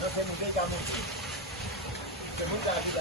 no se nos diga mucho. Se mucha vida.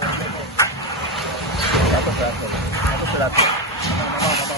Gato plato, gato plato. No, no, no,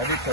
no. Ya listo.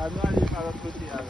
Buscando a la fruteada.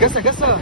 Gasta, gasta,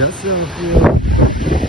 Gracias.